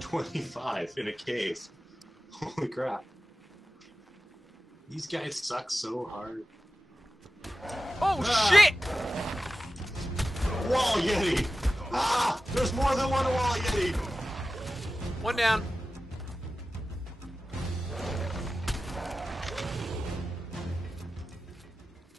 25 in a cave. Holy crap. These guys suck so hard. Oh Ah. shit! Wall Yeti! Ah! There's more than one Wall Yeti! One down.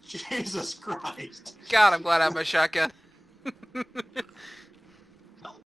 Jesus Christ! God, I'm glad I have my shotgun.